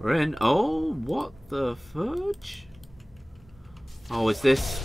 We're in. Oh, what the fudge? Oh, is this...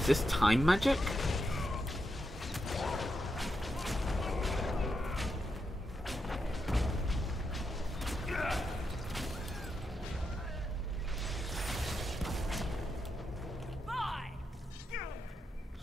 Is this time magic?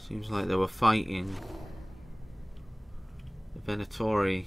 Seems like they were fighting. The Venatori.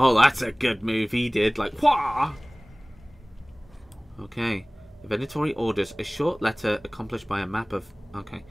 Oh, that's a good move he did. Like, wah! Okay. Venatori orders a short letter accomplished by a map of... Okay.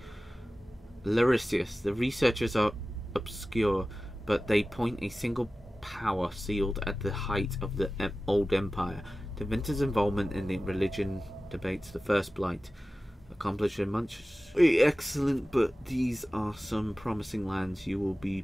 Larissius. The researchers are obscure, but they point a single power sealed at the height of the old empire. Tevinter's involvement in the religion debates the First Blight accomplishing much. Excellent, but these are some promising lands. You will be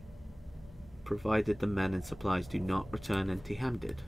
provided the men and supplies do not return empty-handed.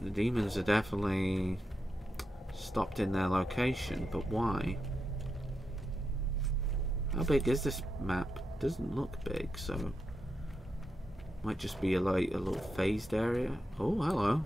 The demons are definitely stopped in their location, but why? How big is this map? Doesn't look big, so might just be a like a little phased area. Oh, hello.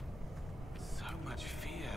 So much fear.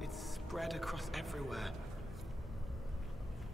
It's spread across everywhere.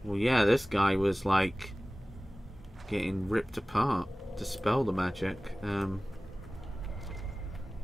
Well, yeah, this guy was like getting ripped apart. To dispel the magic. Um,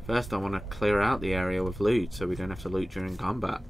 first, I want to clear out the area with loot so we don't have to loot during combat.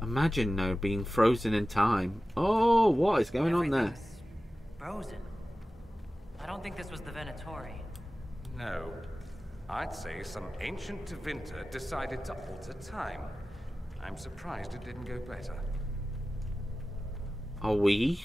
Imagine, no, being frozen in time. Oh, what is going on there? Frozen. I don't think this was the Venatori. No, I'd say some ancient Tevinter decided to alter time. I'm surprised it didn't go better. Are we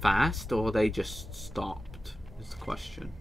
fast or they just stopped? Is the question.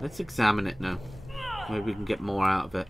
Let's examine it now. Maybe we can get more out of it.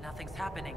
Nothing's happening.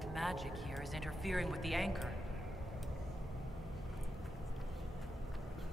The magic here is interfering with the anchor.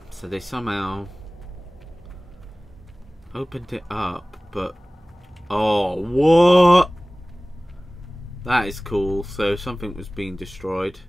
So they somehow opened it up, but oh, what? That is cool. So something was being destroyed.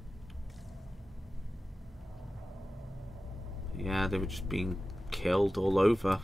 Yeah, they were just being killed all over.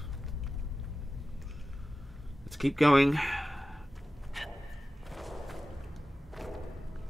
Let's keep going.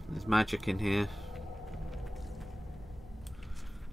There's magic in here.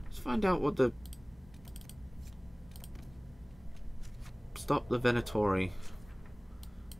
Let's find out what the Stop the Venatori.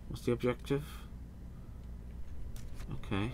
What's the objective? Okay.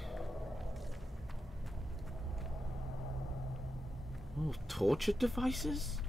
Oh, torture devices?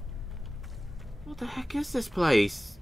What the heck is this place?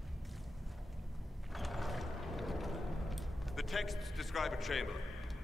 The texts describe a chamber.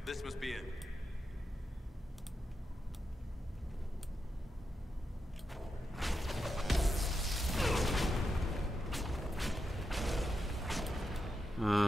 This must be it.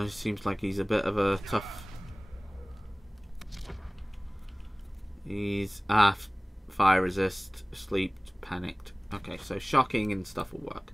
Uh, seems like he's a bit of a tough... He's... Ah, fire resist, sleep, panicked. Okay, so shocking and stuff will work.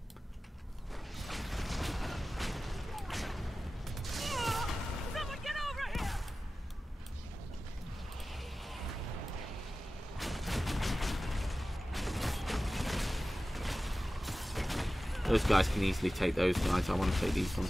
Those guys can easily take those guys. I want to take these ones.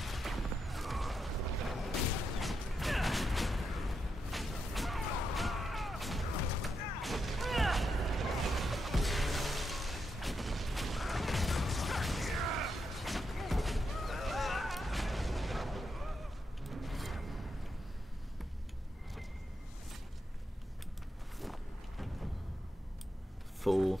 full.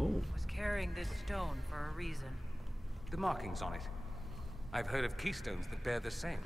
Oh. Was carrying this stone for a reason. The markings on it. I've heard of keystones that bear the same.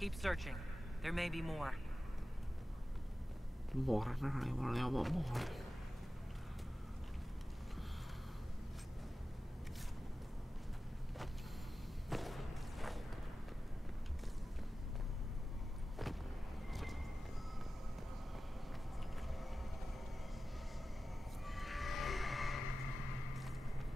Keep searching. There may be more. More, more, more, more.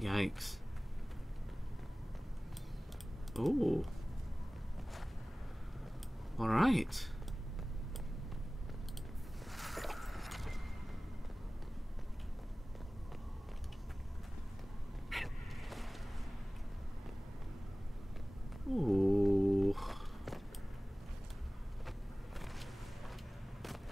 Yikes. Ooh. Alright. Ooh.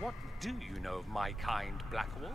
What do you know of my kind, Blackwall?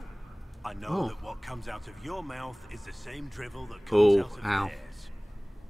I know Oh. that what comes out of your mouth is the same drivel that Oh, comes out of ow. theirs.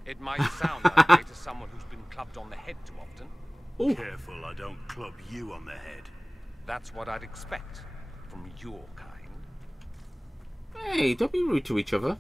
It might sound that way to someone who's been clubbed on the head too often. Ooh. Careful I don't club you on the head. That's what I'd expect from your kind. Hey, don't be rude to each other.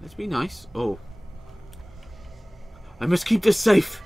Let's be nice. Oh. I must keep this safe.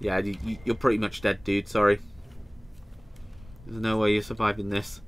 Yeah, you, you- you're pretty much dead, dude. Sorry. There's no way you're surviving this.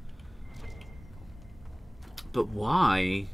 But why?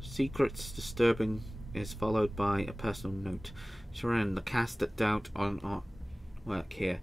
Secrets disturbing is followed by a personal note. Sharon, the cast that doubt on our work here.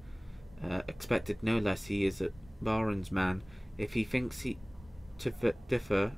Uh, expected no less. He is a Baron's man. If he thinks he to differ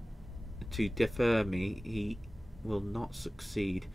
to defer me, he will not succeed.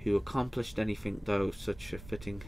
Who accomplished anything though such a fitting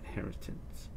inheritance?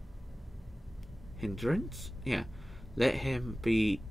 Hindrance? Yeah. Let him be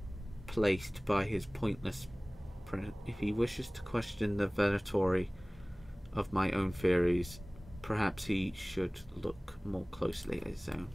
placed by his pointless if he wishes to question the Venatori of my own theories, perhaps he should look more closely at his own.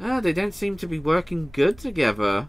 Ah, they don't seem to be working good together.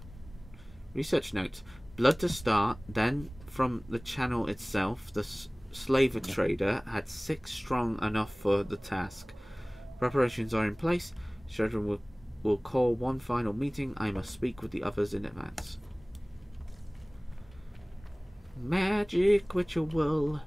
Research notes. Blood to start, then from the channel itself, the slaver trader had six strong enough for the task. Preparations are in place. Shredder will, will call one final meeting. I must speak with the others in advance. Magic ritual.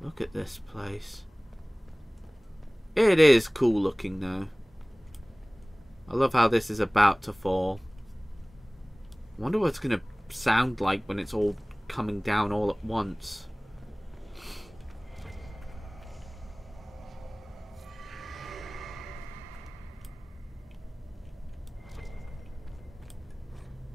Look at this place. It is cool looking though. I love how this is about to fall. I wonder what it's going to sound like when it's all coming down all at once.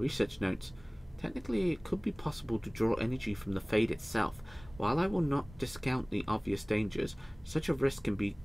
Research notes. Technically, it could be possible to draw energy from the Fade itself. While I will not discount the obvious dangers, such a risk can be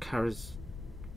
charis-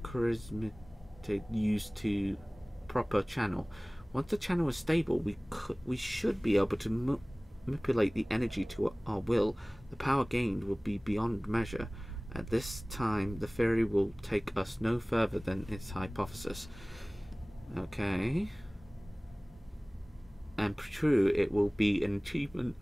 charismatic used to proper channel. Once the channel is stable, we could, we should be able to ma- manipulate the energy to our will. The power gained will be beyond measure. At this time, the theory will take us no further than its hypothesis. Okay. And true, it will be an achievement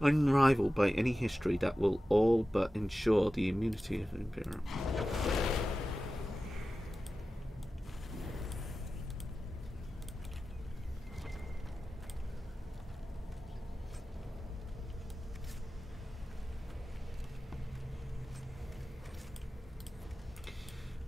unrivaled by any history that will all but ensure the immunity of the Imperium.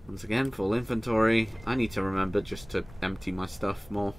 Once again, full inventory. I need to remember just to empty my stuff more.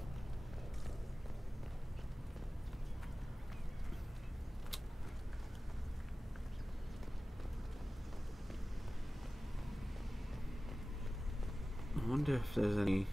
I wonder if there's any.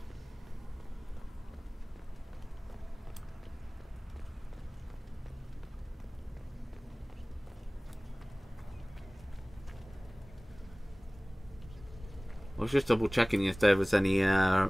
I was just double checking if there was any uh,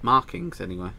markings anywhere.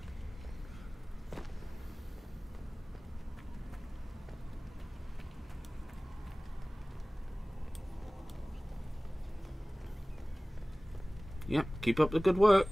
Yep, keep up the good work.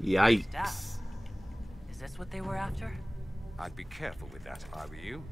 Yikes. Is this what they were after? I'd be careful with that if I were you.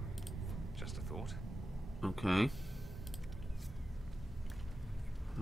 Just a thought. Okay.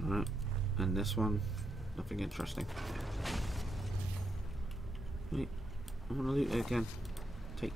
Alright. And this one, nothing interesting. Wait, I want to loot it again. Take.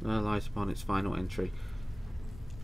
Relies upon its final entry.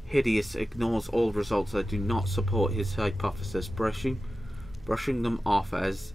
Hideous ignores all results that do not support his hypothesis, brushing, brushing them off as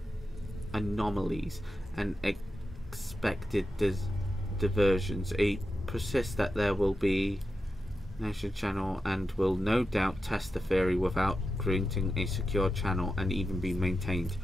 anomalies and expected dis- diversions. He persists that there will be nation channel and will no doubt test the theory without creating a secure channel and even be maintained.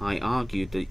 I argued the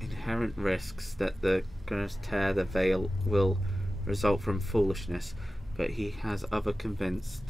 inherent risks that the curse tear the veil will result from foolishness, but he has other convinced.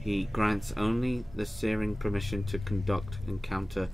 He grants only the searing permission to conduct encounter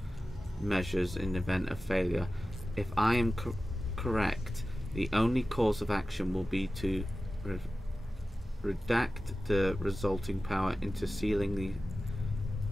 measures in event of failure. If I am co- correct, the only course of action will be to re- redact the resulting power into sealing the,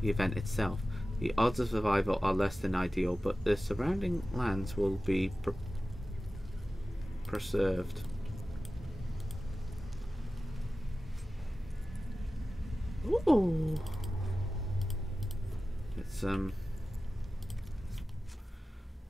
the event itself. The odds of survival are less than ideal, but the surrounding lands will be pr- preserved. Ooh. Let's um.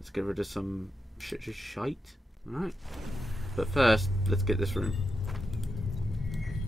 Let's get rid of some shit shite. Alright. But first, let's get this room.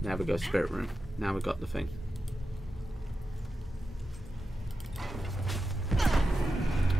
Now we go spirit room. Now we got the thing.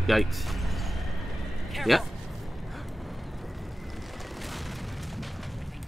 Yikes. Careful. Yep.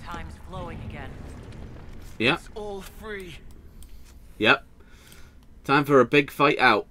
Time's flowing again. Yep. It's all free. Yep. Time for a big fight out.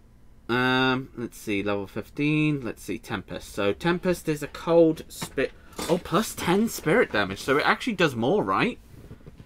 Um, let's see, level 15. Let's see, Tempest. So, Tempest is a cold spit. Oh, plus 10 spirit damage. So, it actually does more, right?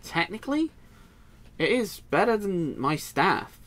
Technically? It is better than my staff.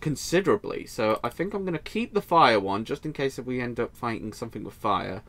Considerably. So, I think I'm going to keep the fire one just in case if we end up fighting something with fire.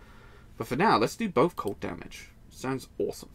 But for now, let's do both cold damage. Sounds awesome.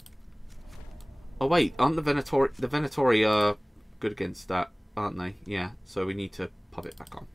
Oh, wait. Aren't the Venatori, the Venatori are good against that, aren't they? Yeah. So, we need to pop it back on.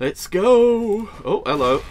Let's go! Oh, hello.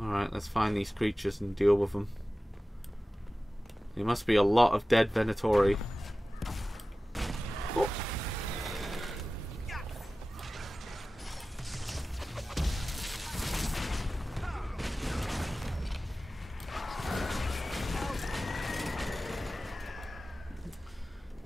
Alright, let's find these creatures and deal with them. There must be a lot of dead Venatori. Oh.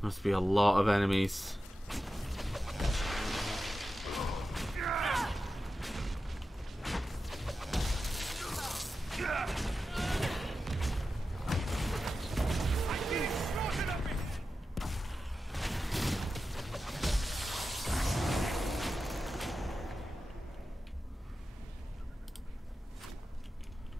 Must be a lot of enemies.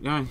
Keep going.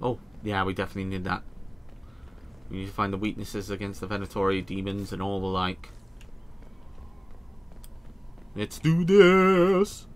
Oh, yeah, we definitely need that. We need to find the weaknesses against the Venatori demons and all the like. Let's do this!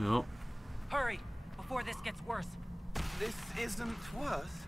Yep. Hurry, before this gets worse. This isn't worth?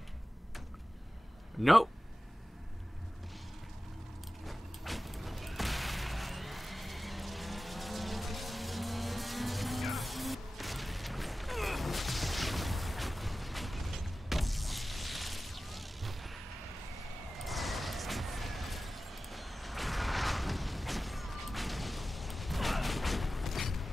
Nope.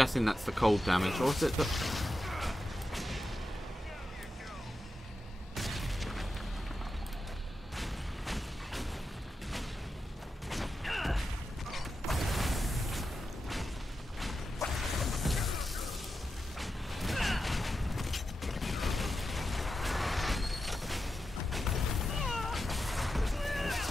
Guessing that's the cold damage, or is it the...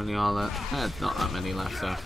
many are there? Eh, not that many left, though.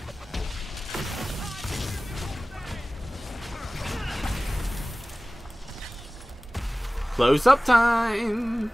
Close up time!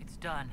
It's done.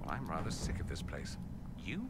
Well, I'm rather sick of this place. You?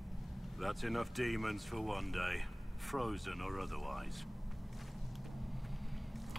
That's enough demons for one day. Frozen or otherwise.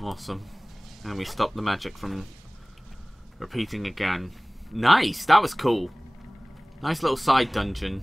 Awesome. And we stop the magic from repeating again. Nice! That was cool. Nice little side dungeon.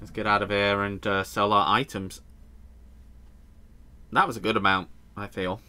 Let's get out of here and uh, sell our items. That was a good amount, I feel.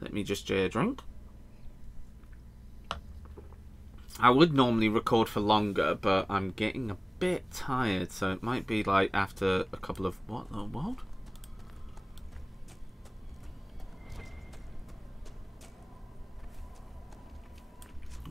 Let me just uh, drink. I would normally record for longer, but I'm getting a bit tired, so it might be like after a couple of what the world?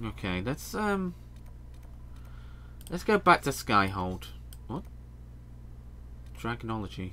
Okay, let's um let's go back to Skyhold. What? Dragonology.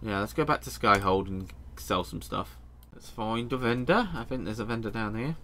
Yeah, let's go back to Skyhold and sell some stuff. Let's find a vendor. I think there's a vendor down here.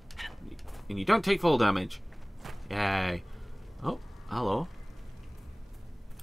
And you don't take fall damage. Yay. Hello.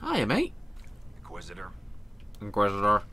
Hiya, mate. Inquisitor. Inquisitor.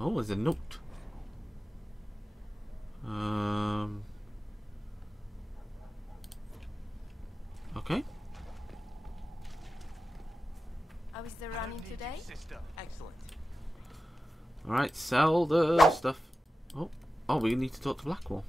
Oh, there's a note. Um. Okay. How is the running today? excellent All right. Sell the stuff. Oh. Oh, we need to talk to Blackwall.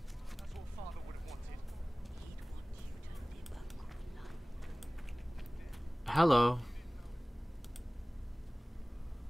Hello.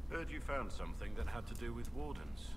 Heard you found something that had to do with wardens.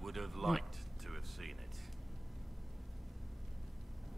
Would have hmm. liked to have seen it.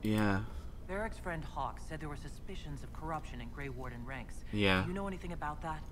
Yeah. Varric's friend Hawke said there were suspicions of corruption in Grey Warden ranks. Yeah. Do you know anything about that?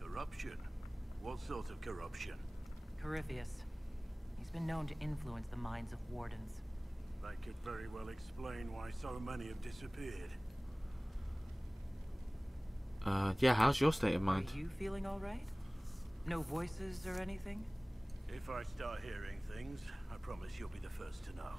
Corruption? What sort of corruption? Corypheus. He's been known to influence the minds of wardens. That could very well explain why so many have disappeared. Uh, yeah. How's your state of mind? Are you feeling all right? No voices or anything? If I start hearing things, I promise you'll be the first to know.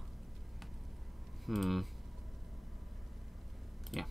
Hmm. Yeah.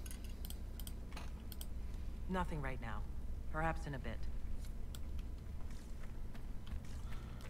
Nothing right now. Perhaps in a bit.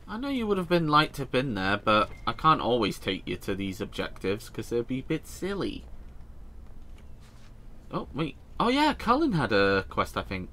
I know you would have been like to have been there, but I can't always take you to these objectives because they'd be a bit silly. Oh, wait. Oh, yeah, Cullen had a quest, I think.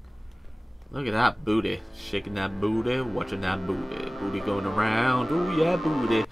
Look at that booty. Shaking that booty, watching that booty. Booty going around. Oh, yeah, booty.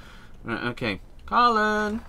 Right, okay. Cullen!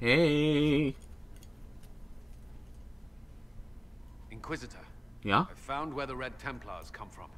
Hey! Inquisitor, Yeah? I found where the Red Templars come from.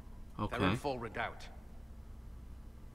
They're in Therinfal Redoubt.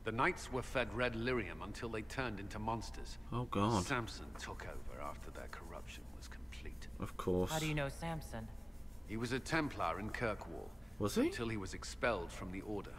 The Knights were fed red lyrium until they turned into monsters. Oh, God. Samson took over after their corruption. Of course. How do you know Samson? He was a Templar in Kirkwall Was he? until he was expelled from the Order.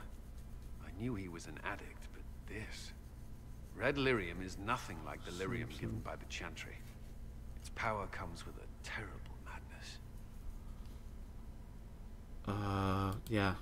I knew he was an addict, but this... Red lyrium is nothing like the lyrium given by the Chantry. Its power comes with a terrible madness. Uh, yeah.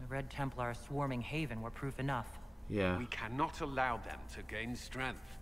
The Red Templar swarming Haven were proof enough. Yeah. We cannot allow them to gain strength.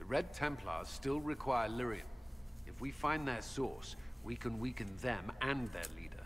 The Red Templars still require lyrium. If we find their source, we can weaken them and their leader.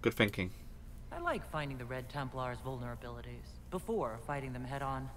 Good thinking. I like finding the Red Templar's vulnerabilities before fighting them head on.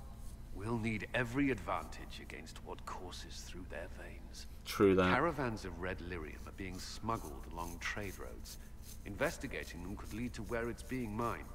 We'll need every advantage against what courses through their veins. True that. Caravans of red lyrium are being smuggled along trade roads. Investigating them could lead to where it's being mined.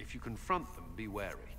If you confront them, be wary.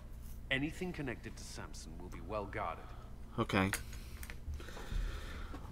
Anything connected to Samson will be well guarded. Okay.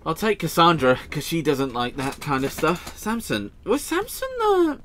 I'll take Cassandra because she doesn't like that kind of stuff. Samson. Was Samson the.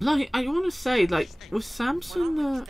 Like, I want to say, like, was Samson the.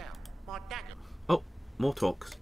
Oh, more talks.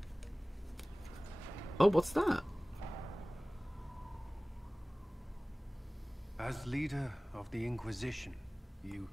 Oh, what's that? As leader of the Inquisition, you...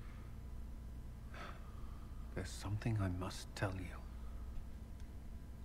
There's something I must tell you.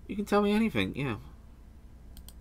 You can tell me anything, yeah.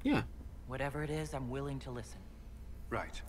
Yeah. Whatever it is, I'm willing to listen. Right.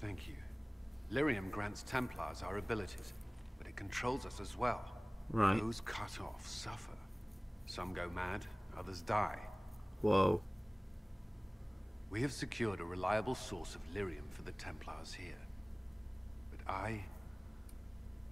Thank you. Lyrium grants Templars our abilities, but it controls us as well. Right. Those cut off suffer. Some go mad, others die. Whoa. We have secured a reliable source of lyrium for the Templars here. But I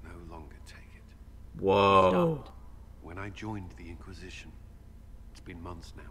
no longer take it. Whoa. Stopped. When I joined the Inquisition, it's been months now.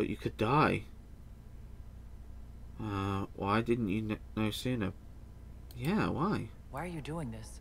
But you could die. Uh, why didn't you kn- know sooner? Yeah, why? Why are you doing this?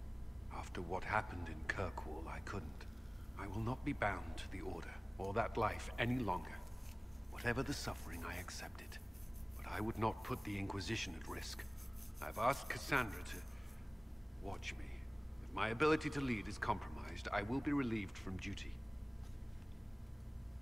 After what happened in Kirkwall, I couldn't. I will not be bound to the Order, or that life, any longer. Whatever the suffering, I accept it. But I would not put the Inquisition at risk. I've asked Cassandra to... watch me. If my ability to lead is compromised, I will be relieved from duty.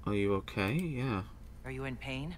Are you okay? Yeah. Are you in pain?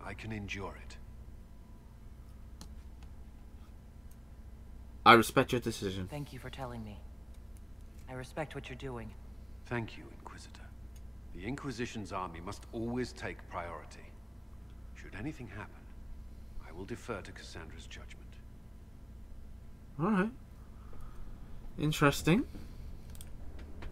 I can endure it. I respect your decision. Thank you for telling me. I respect what you're doing. Thank you, Inquisitor. The Inquisition's army must always take priority. Should anything happen, I will defer to Cassandra's judgment. Alright. Interesting.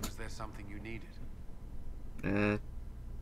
Was there something you needed? Uh,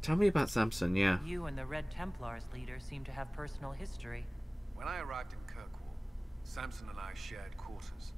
tell me about Samson, yeah. You and the Red Templars leader seem to have personal history. When I arrived in Kirkwall, Samson and I shared quarters.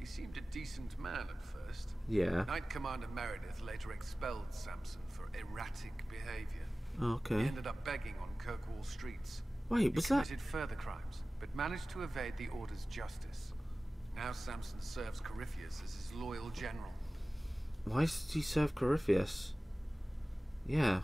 He seemed a decent man at first. Yeah. Knight Commander Meredith later expelled Samson for erratic behavior. Okay. He ended up begging on Kirkwall streets. Wait, He was that... committed further crimes, but managed to evade the Order's justice. Now Samson serves Corypheus as his loyal general. Why did he serve Corypheus? Yeah.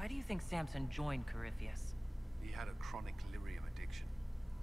Why do you think Samson joined Corypheus? He had a chronic lyrium addiction.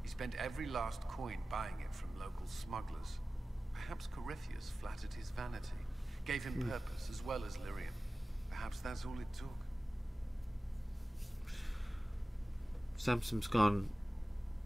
He spent every last coin buying it from local smugglers. Perhaps Corypheus flattered his vanity, gave him hmm. purpose as well as lyrium. Perhaps that's all it took. Samson's gone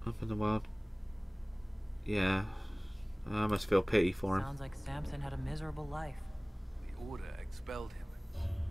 up in the world. Yeah. I must feel pity for him. Sounds like Samson had a miserable life. The Order expelled him,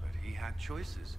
but he had choices.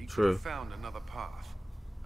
He could True. have found another path.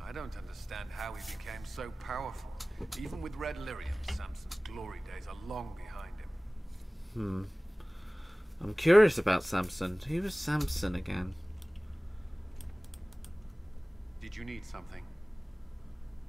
I don't understand how he became so powerful. Even with Red Lyrium, Samson's glory days are long behind him. Hmm. I'm curious about Samson. Who was Samson again? Did you need something?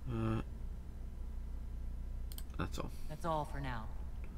Uh, that's all. That's all for now.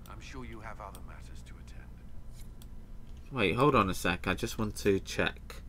I'm sure you have other matters to attend. Wait, hold on a sec. I just want to check.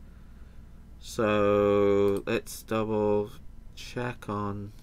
So let's double check on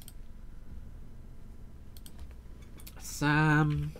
Samson.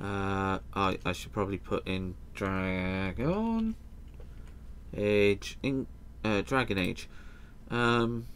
Uh, I I should probably put in Dragon Age in uh, Dragon Age. Um.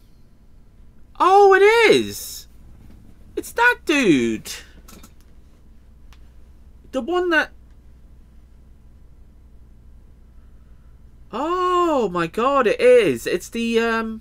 Oh, it is. It's that dude. The one that. Oh my god, it is. It's the um.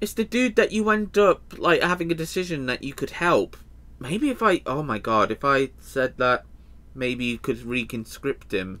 It's the dude that you end up like having a decision that you could help. Maybe if I. Oh my god, if I said that, maybe you could reconscript him.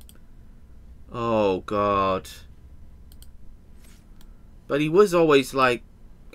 Oh god. But he was always like.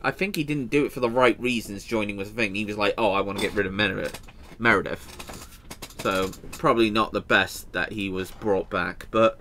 I think he didn't do it for the right reasons. Joining with the thing, he was like, "Oh, I want to get rid of Meredith." Meredith. So probably not the best that he was brought back, but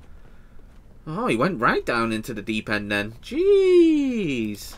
oh, he went right down into the deep end then. Jeez.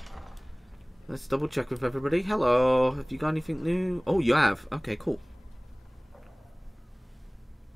Let's double check with everybody. Hello, have you got anything new? Oh, you have. Okay, cool.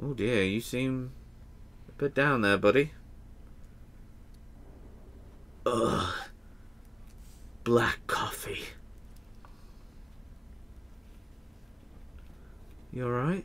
Oh dear, you seem a bit down there, buddy. Ugh. Black coffee. You alright?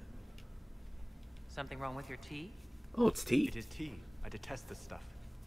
Something wrong with your tea? Oh, it's tea. It is tea. I detest this stuff.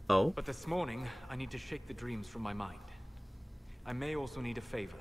Oh? But this morning, I need to shake the dreams from my mind. I may also need a favor.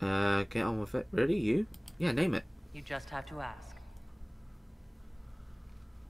Uh, get on with it. Really? You? Yeah, name it. You just have to ask.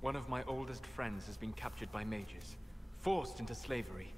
One of my oldest friends has been captured by mages, forced into slavery.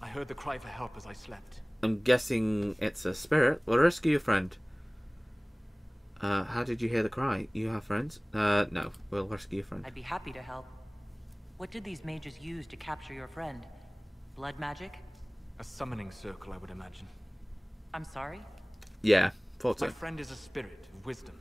I heard the cry for help as I slept. I'm guessing it's a spirit. We'll rescue your friend. Uh, how did you hear the cry? You have friends? Uh, no. We'll rescue your friend. I'd be happy to help. What did these mages use to capture your friend? Blood magic? A summoning circle, I would imagine. I'm sorry? Yeah, Thought so. My friend is a spirit of wisdom.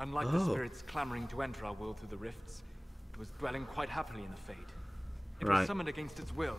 Unlike the Oh. spirits clamoring to enter our world through the rifts, it was dwelling quite happily in the Fade. It Right. was summoned against its will,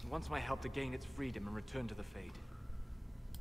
and wants my help to gain its freedom and return to the Fade.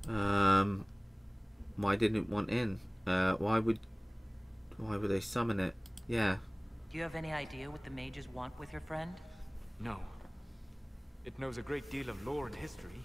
Um, why didn't it want in? Uh, why would, why would they summon it? Yeah. Do you have any idea what the mages want with your friend? No. It knows a great deal of lore and history,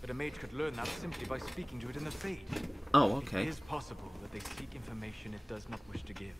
but a mage could learn that simply by speaking to it in the Fade. Oh, okay. It is possible that they seek information it does not wish to give,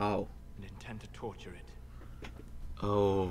Oh. and intend to torture it. Oh.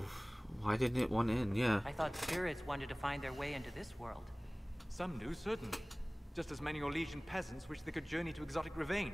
Why didn't it want in? Yeah. I thought spirits wanted to find their way into this world. Some do, certainly. Just as many Orlesian peasants wish they could journey to exotic Rivain.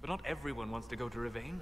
But not everyone wants to go to Rivain.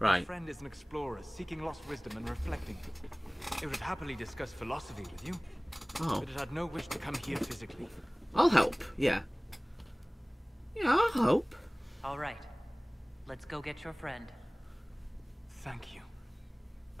My friend is an explorer, seeking lost wisdom and reflecting. It would happily discuss philosophy with you, Oh. but it had no wish to come here physically. I'll help. Yeah. Yeah, I'll help. All right. Let's go get your friend. Thank you.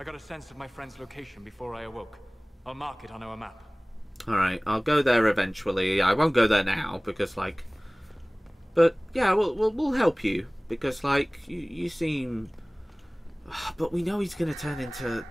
I got a sense of my friend's location before I awoke. I'll mark it on our map. Alright, I'll go there eventually. I won't go there now because, like. But yeah, we'll we'll, we'll help you because, like, you you seem. But we know he's gonna turn into uh,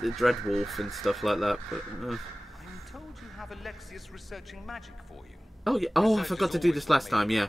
the Dread Wolf and stuff like that. But uh... I'm told you have Alexius researching magic for you. oh yeah, oh I forgot to do this last time. Yeah.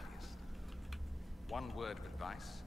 One word of advice.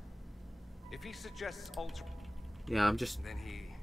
If he suggests alter, Yeah, I'm just. Then he...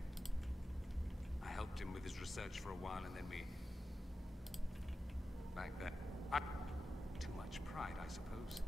I helped him with his research for a while and then we... like that, I, too much pride, I suppose.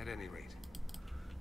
At any rate,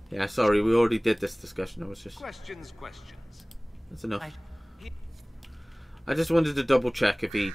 Yeah, sorry, we already did this discussion. I was just. Questions, questions. That's enough. I- I just wanted to double check if he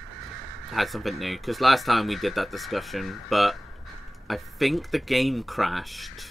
had something new because last time we did that discussion, but I think the game crashed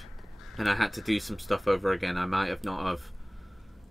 and I had to do some stuff over again. I might have not have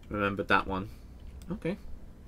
remembered that one. Okay.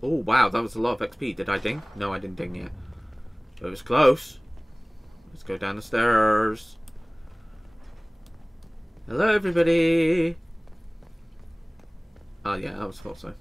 Oh wow, that was a lot of XP. Did I ding? No, I didn't ding yet. But it was close. Let's go down the stairs. Hello, everybody. Oh yeah, that was thought so.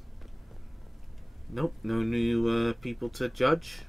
Nope, no new uh, people to judge.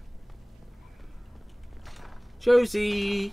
Josie!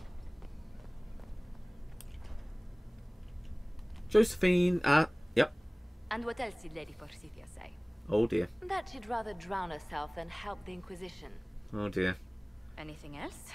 Josephine, ah, yep. And what else did Lady Forsythia say? Oh dear, That she'd rather drown herself than help the Inquisition. oh dear. Anything else?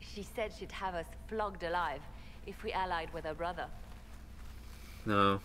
She said she'd have us flogged alive if we allied with her brother. No.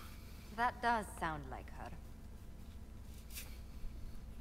That does sound like her.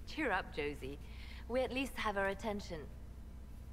Cheer up, Josie. We at least have her attention.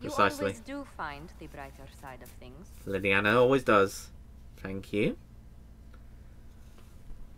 Precisely. You always do find the brighter side of things. Leliana always does. Thank you.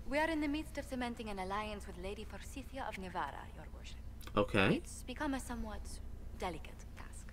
We are in the midst of cementing an alliance with Lady Forsythia of Nevarra, your worship. Okay. It's become a somewhat delicate task.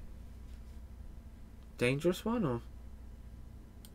Dangerous one, or?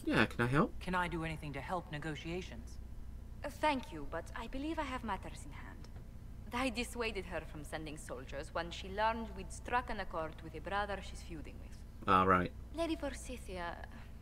Yeah, can I help? Can I do anything to help negotiations? Uh, Thank you, but I believe I have matters in hand. I dissuaded her from sending soldiers when she learned we'd struck an accord with a brother she's feuding with. Alright. Lady Forsythia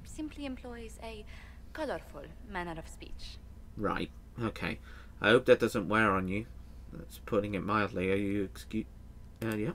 simply employs a colorful manner of speech. Right. Okay. I hope that doesn't wear on you. That's putting it mildly. Are you excuse? Uh, yeah.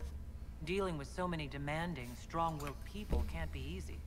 Dealing with so many demanding, strong-willed people can't be easy.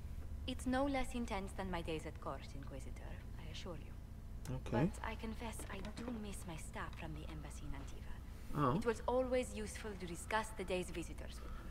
It's no less intense than my days at court, Inquisitor, I assure you. Okay. But I confess I do miss my staff from the embassy in Antiva. Oh. It was always useful to discuss the day's visitors with them.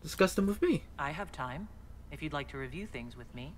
Discuss them with me. I have time, if you'd like to review things with me.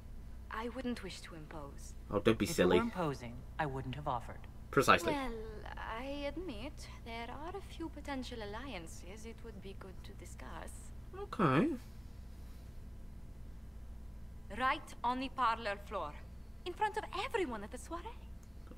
I wouldn't wish to impose. Oh, don't be if silly. you were imposing, I wouldn't have offered. Precisely. Well, I admit there are a few potential alliances it would be good to discuss. Okay. Right on the parlor floor, in front of everyone at the soiree.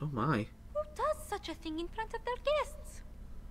Oh my. Who does such a thing in front of their guests?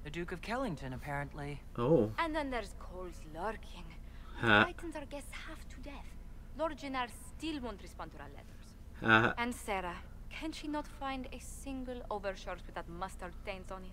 The Duke of Kellington, apparently. Oh. And then there's Cole's lurking. He Uh. frightens our guests half to death. Lord Gennard still won't respond to our letters. Uh, And Sera, can she not find a single overshirt with that mustard taint on it?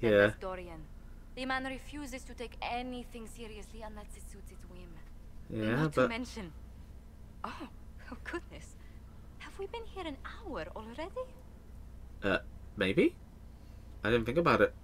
Then Yeah. there's Dorian. The man refuses to take anything seriously unless it suits his whim. yeah, Not to but mention. Oh, oh goodness. Have we been here an hour already? uh, maybe. I didn't think about it.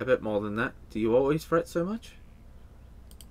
A bit more than that. Do you always fret so much?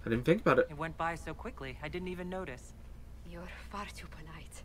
I didn't think about it. It went by so quickly, I didn't even notice. You're far too polite.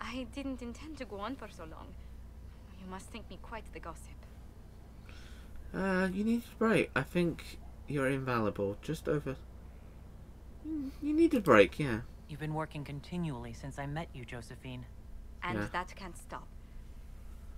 I didn't intend to go on for so long. You must think me quite the gossip. Uh, you need a break. I think you're invaluable. Just over. You need a break, yeah. You've been working continually since I met you, Josephine. And Yeah. that can't stop.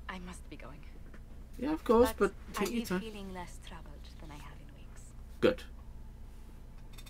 I must be going. Yeah, of course, but, I take your leave time. feeling less troubled than I have in weeks. Good.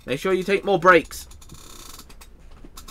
Make sure you take more breaks.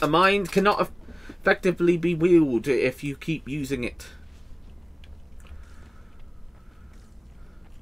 A mind cannot effectively be wielded if you keep using it.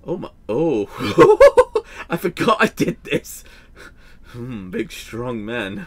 Oh my! Oh, I forgot I did this. Hmm, big strong man.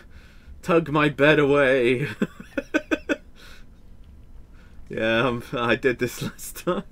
Tug my bed away. yeah, um, I did this last time.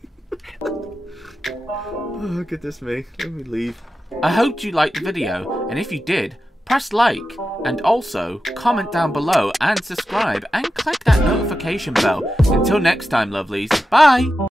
oh, goodness me. Let me leave. I hoped you liked the video, and if you did, press like, and also comment down below and subscribe, and click that notification bell. Until next time, lovelies, bye!